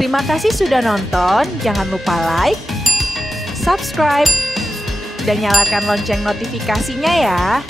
Terima kasih sudah nonton. Jangan lupa like, subscribe, dan nyalakan lonceng notifikasinya ya.